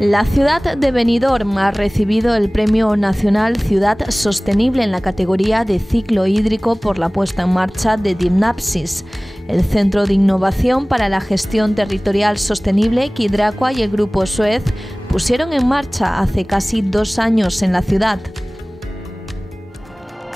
La ciudad de Benidorm ha recibido el Premio Nacional Ciudad Sostenible en la categoría de ciclo hídrico por la puesta en marcha de Dimnapsis, el Centro de Innovación para la Gestión Territorial Sostenible que y el Grupo Suez pusieron en marcha hace casi dos años en la ciudad.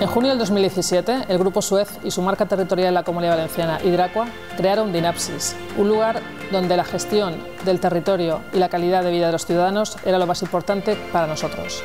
En junio del 2017, el Grupo Suez y su marca territorial en la Comunidad Valenciana, Hidracua, crearon Dinapsis, un lugar donde la gestión del territorio y la calidad de vida de los ciudadanos era lo más importante para nosotros.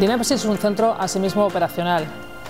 Dinapsis es un centro asimismo operacional,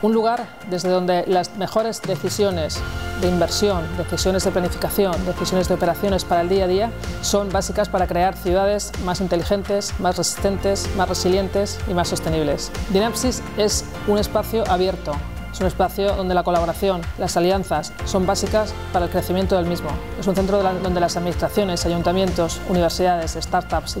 un lugar desde donde las mejores decisiones de inversión, decisiones de planificación, decisiones de operaciones para el día a día son básicas para crear ciudades más inteligentes, más resistentes, más resilientes y más sostenibles. Dinapsis es un espacio abierto, es un espacio donde la colaboración, las alianzas son básicas para el crecimiento del mismo. Es un centro donde las administraciones, ayuntamientos, universidades, startups y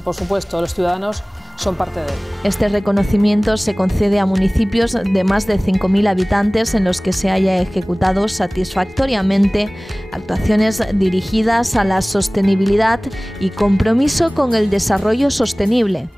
por supuesto los ciudadanos son parte de él. Este reconocimiento se concede a municipios de más de 5.000 habitantes en los que se haya ejecutado satisfactoriamente actuaciones dirigidas a la sostenibilidad y compromiso con el desarrollo sostenible.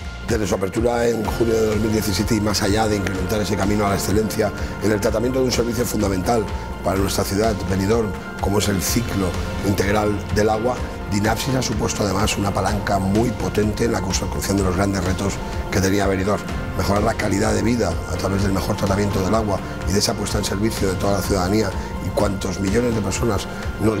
Desde su apertura en junio de 2017 y más allá de incrementar ese camino a la excelencia en el tratamiento de un servicio fundamental para nuestra ciudad, Benidorm, como es el ciclo integral del agua, Dinapsis ha supuesto además una palanca muy potente en la construcción de los grandes retos que tenía Benidorm. Mejorar la calidad de vida a través del mejor tratamiento del agua y de esa puesta en servicio de toda la ciudadanía y cuantos millones de personas nos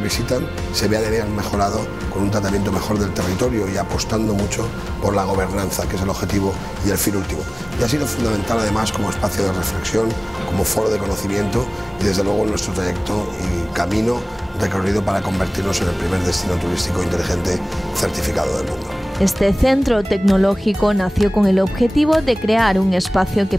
visitan, se vea de ver mejorado con un tratamiento mejor del territorio y apostando mucho por la gobernanza, que es el objetivo y el fin último. Y ha sido fundamental además como espacio de reflexión, como foro de conocimiento y desde luego nuestro trayecto y camino recorrido para convertirnos en el primer destino turístico inteligente certificado del mundo. Este centro tecnológico nació con el objetivo de crear un espacio que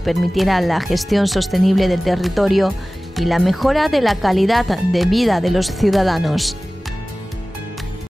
permitiera la gestión sostenible del territorio y la mejora de la calidad de vida de los ciudadanos.